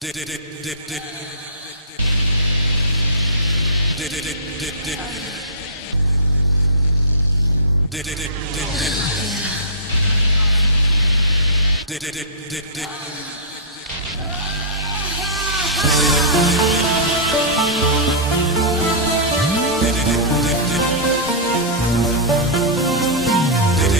Did it, did it.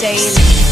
Daily.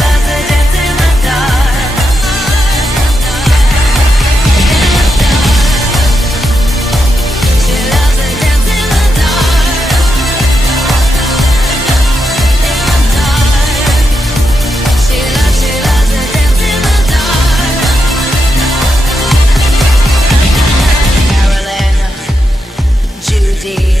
Andy,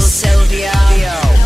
Sylvia.